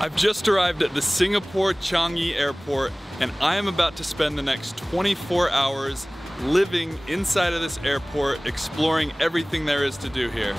I've just arrived at the Singapore Changi Airport and I am about to spend the next 24 hours living inside of this airport, exploring everything there is to do here.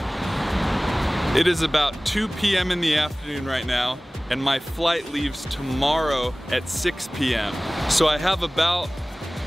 It is about 2 p.m. in the afternoon right now and my flight leaves tomorrow at 6 p.m. So I have about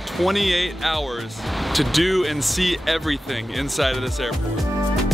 28 hours to do and see everything inside of this airport.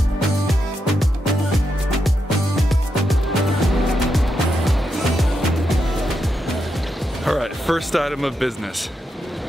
First item of business.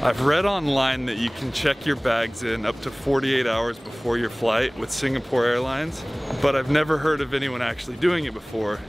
I've read online that you can check your bags in up to 48 hours before your flight with Singapore Airlines, but I've never heard of anyone actually doing it before.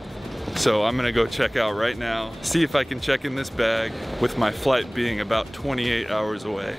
So I'm gonna go check out right now, see if I can check in this bag with my flight being about 28 hours away.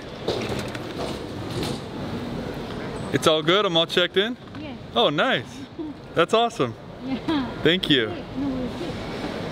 It's all good, I'm all checked in? Yeah. Oh, nice. That's awesome. Yeah. Thank you.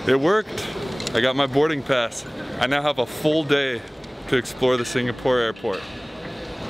It worked. I got my boarding pass. I now have a full day to explore the Singapore airport.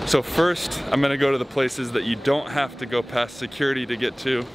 So first, I'm gonna go to the places that you don't have to go past security to get to.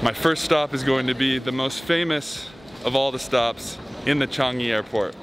My first stop is going to be the most famous of all the stops in the Changi airport.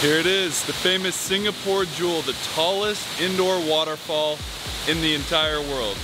Here it is, the famous Singapore Jewel, the tallest indoor waterfall in the entire world.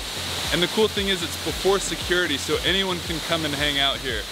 And the cool thing is it's before security, so anyone can come and hang out here.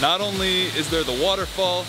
Not only is there the waterfall,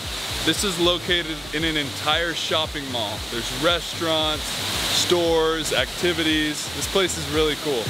this is located in an entire shopping mall. There's restaurants, stores, activities. This place is really cool.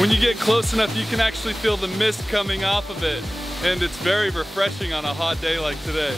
When you get close enough, you can actually feel the mist coming off of it. And it's very refreshing on a hot day like today.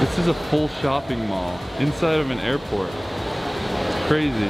This is a full shopping mall inside of an airport. It's crazy.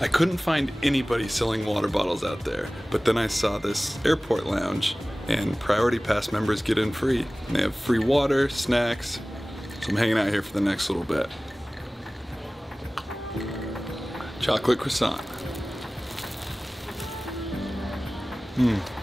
I couldn't find anybody selling water bottles out there, but then I saw this airport lounge and priority pass members get in free. And they have free water, snacks, so I'm hanging out here for the next little bit. Chocolate croissant. Hmm.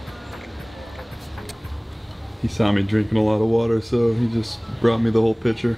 He saw me drinking a lot of water, so he just brought me the whole pitcher.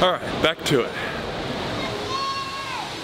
All right, back to it.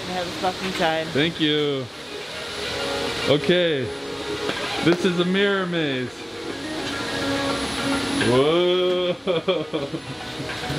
We have stuff inside. Thank you. Okay, this is a mirror maze. Whoa.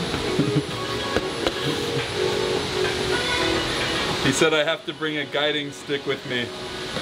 he said I have to bring a guiding stick with me.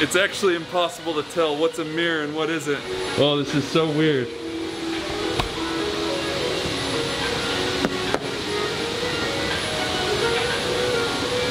It's actually impossible to tell what's a mirror and what isn't. Oh, this is so weird.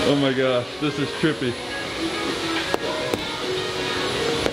Oh my gosh, this is trippy.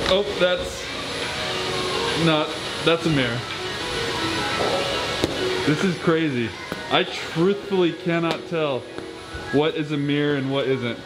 Oh, that's not, that's a mirror. This is crazy. I truthfully cannot tell what is a mirror and what isn't.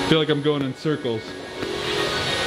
I feel like I'm going in circles.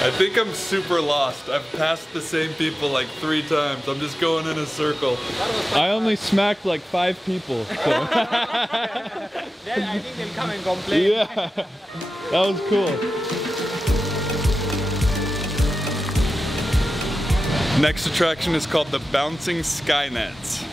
I think I'm super lost. I've passed the same people like three times. I'm just going in a circle. I only smacked like five people. So. Then I think they'll come and complain. yeah, that was cool. Next attraction is called the Bouncing Skynets.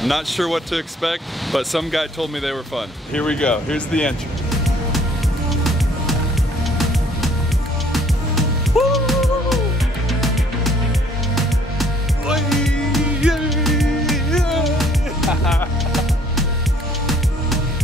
I'm not sure what to expect, but some guy told me they were fun. Here we go, here's the entrance.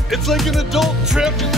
It's like an adult trampoline.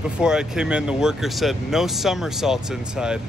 Before I came in, the worker said no somersaults inside.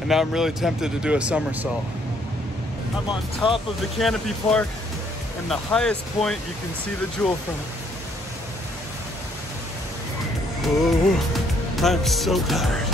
And now I'm really tempted to do a somersault. I'm on top of the canopy park and the highest point you can see the jewel from. Oh, I'm so tired.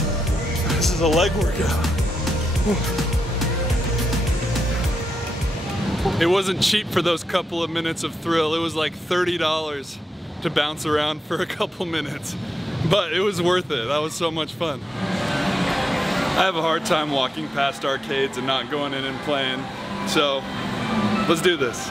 This is a leg workout. It wasn't cheap for those couple of minutes of thrill. It was like $30 to bounce around for a couple minutes. But it was worth it. That was so much fun. I have a hard time walking past arcades and not going in and playing. So let's do this.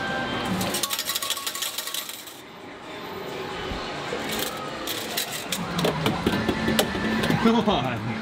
Come on.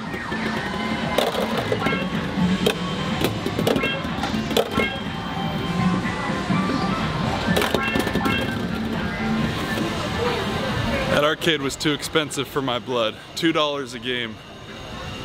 That arcade was too expensive for my blood. $2 a game,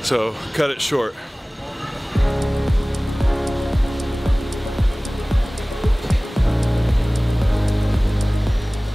so cut it short.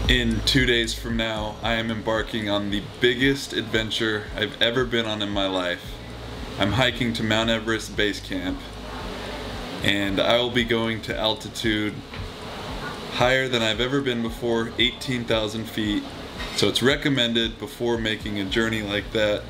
In two days from now, I am embarking on the biggest adventure I've ever been on in my life. I'm hiking to Mount Everest Base Camp, and I will be going to altitude higher than I've ever been before 18,000 feet. So it's recommended before making a journey like that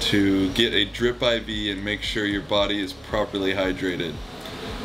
to get a drip IV and make sure your body is properly hydrated.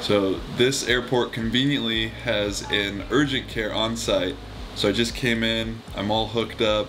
So this airport conveniently has an urgent care on site. So I just came in, I'm all hooked up.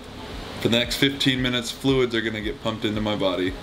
For the next 15 minutes, fluids are gonna get pumped into my body.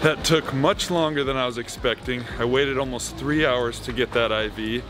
That took much longer than I was expecting. I waited almost three hours to get that IV,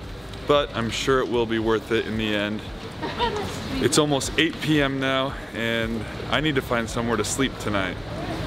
but I'm sure it will be worth it in the end. It's almost 8 p.m. now, and I need to find somewhere to sleep tonight.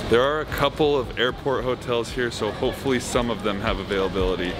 There are a couple of airport hotels here, so hopefully some of them have availability.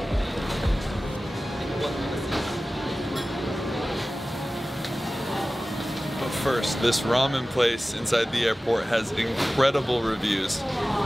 First, this ramen place inside the airport has incredible reviews.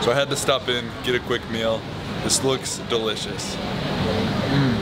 So I had to stop in, get a quick meal. This looks delicious. Mm.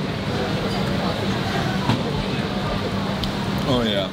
Oh yeah,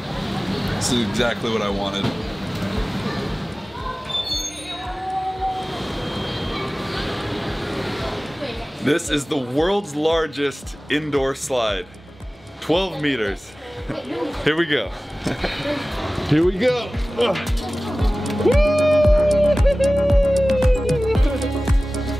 this is exactly what I wanted. This is the world's largest indoor slide. 12 meters. Here we go. Here we go.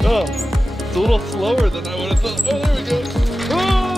Oh, it's a little slower than I would have thought. Oh, there we go. Oh!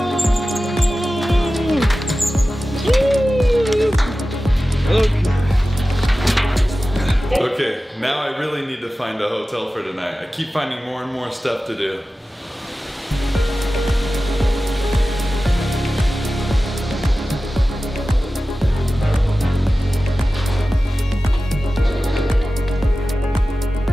Okay. Okay, now I really need to find a hotel for tonight. I keep finding more and more stuff to do.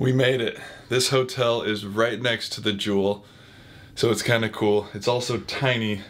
We made it. This hotel is right next to the Jewel, so it's kind of cool. It's also tiny.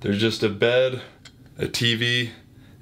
There's just a bed, a TV,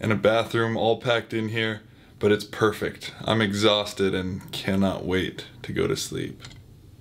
and a bathroom all packed in here, but it's perfect. I'm exhausted and cannot wait to go to sleep.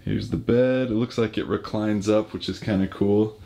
Here's the bed. It looks like it reclines up, which is kind of cool.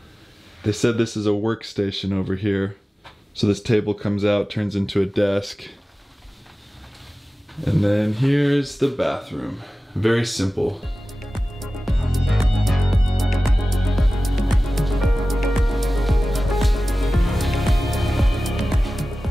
They said this is a workstation over here. So this table comes out, turns into a desk. And then here's the bathroom. Very simple.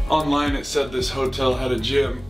Online it said this hotel had a gym,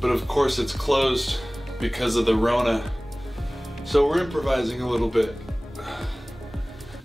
but of course it's closed because of the Rona. So we're improvising a little bit.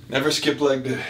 Never skip leg day.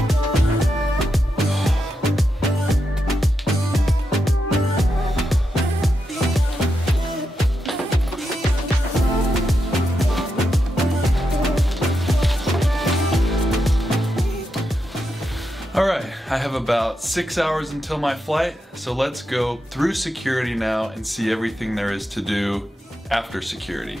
About six hours until my flight, so let's go through security now and see everything there is to do after security.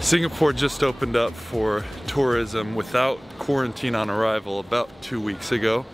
Singapore just opened up for tourism without quarantine on arrival about two weeks ago.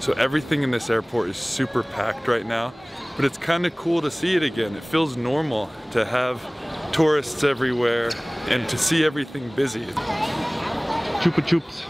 So everything in this airport is super packed right now, but it's kind of cool to see it again. It feels normal to have tourists everywhere and to see everything busy. Chupa chups.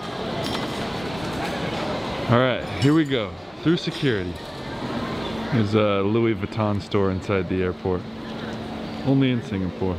All right, here we go, through security. There's a Louis Vuitton store inside the airport. Only in Singapore.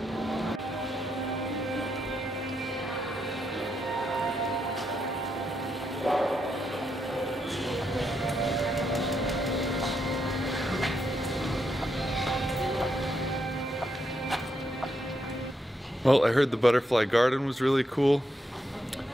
Well, I heard the Butterfly Garden was really cool,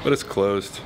but it's closed.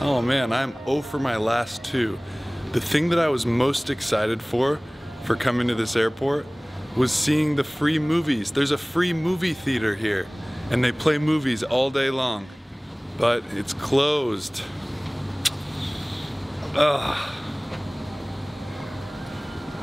Oh man, I'm 0 for my last two. The thing that I was most excited for, for coming to this airport, was seeing the free movies. There's a free movie theater here, and they play movies all day long, but it's closed. Ugh.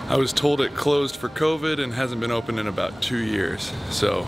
I was told it closed for COVID and hasn't been open in about two years. So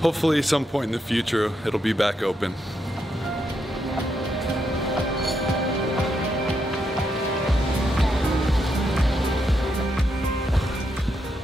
hopefully some point in the future it'll be back open.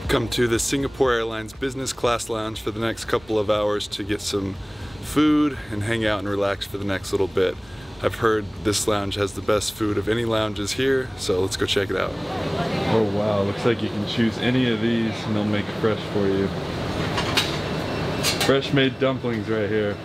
Come to the Singapore Airlines business class lounge for the next couple of hours to get some food and hang out and relax for the next little bit. I've heard this lounge has the best food of any lounges here, so let's go check it out. Oh wow, looks like you can choose any of these and they'll make fresh for you. Fresh made dumplings right here.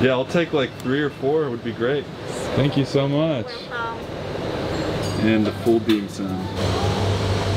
Yeah, I'll take like three or four, it would be great. Thank you so much. And a full dim sum.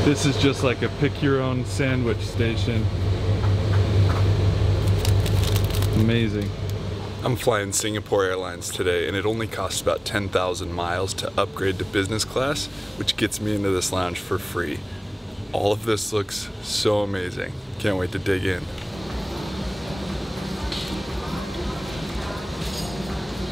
This is just like a pick your own sandwich station. Amazing. I'm flying Singapore Airlines today and it only costs about 10,000 miles to upgrade to business class, which gets me into this lounge for free. All of this looks so amazing. Can't wait to dig in.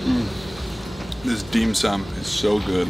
Mm. This dim sum is so good.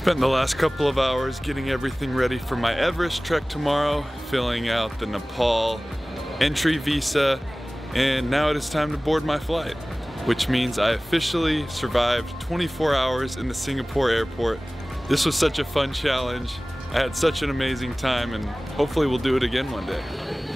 Spent the last couple of hours getting everything ready for my Everest trek tomorrow, filling out the Nepal entry visa, and now it is time to board my flight, which means I officially survived 24 hours in the Singapore airport. This was such a fun challenge. I had such an amazing time and hopefully we'll do it again one day.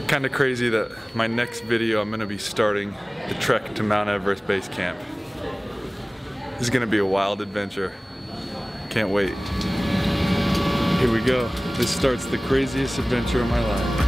Kind of crazy that my next video I'm gonna be starting the trek to Mount Everest Base Camp. This is gonna be a wild adventure. Can't wait. Here we go. This starts the craziest adventure of my life.